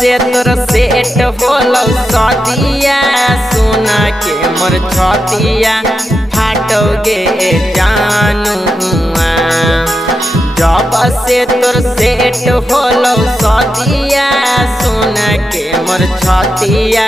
से तोर सेट होलो सदिया, सोना के मोर छतिया फाटोगे जानुआ जब से तोर सेट होलो सदिया, सोना के मोर छतिया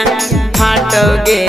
फाटोगे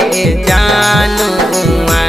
जानुआ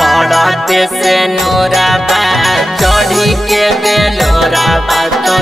पड़ते से नोरा बा, चढ़ी के बेलोरा बा तो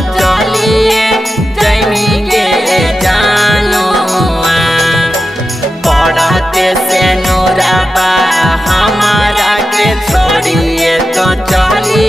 छोड़िए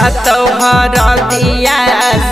लागत हर दिया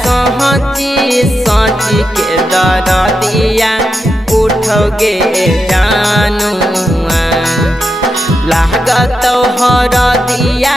सोची सोची के दर दिया, उठोगे जानुआ लागत हर दिया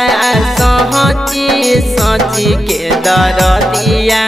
सोची सोची के दर दिया,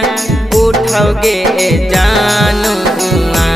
उठोगे जानुआ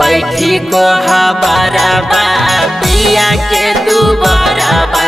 बैठी को हबारा बा के दुबारा बा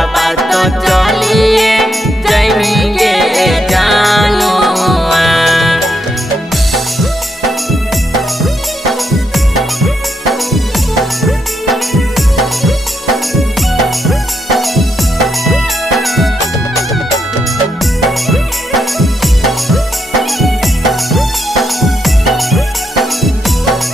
बेलोरा बा तो चलिए।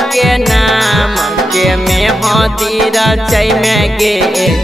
के नाम के में हदीर चै में गे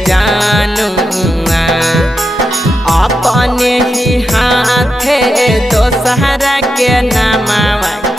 जानुआ अपने ही हाथे दोसहरा के नाम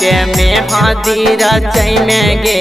के में हदीर चै में गे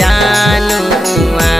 जानुआ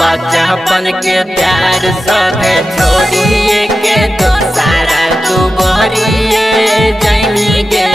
बचपन के प्यार सब छोड़िए के दोसारा तू बहरिए जैनी गे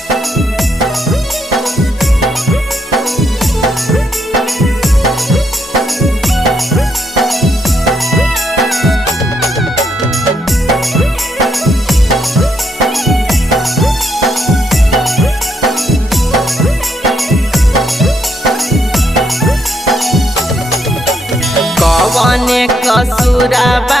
कवने कसुराबा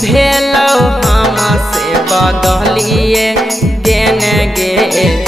भेलो हमसे बदलिए गेने गे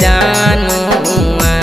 जानुआ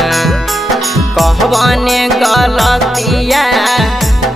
कहने गलतिया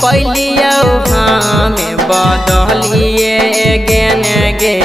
कैलियो हमें बदलिए गेने गे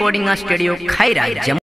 जानुआ मिक्स बाय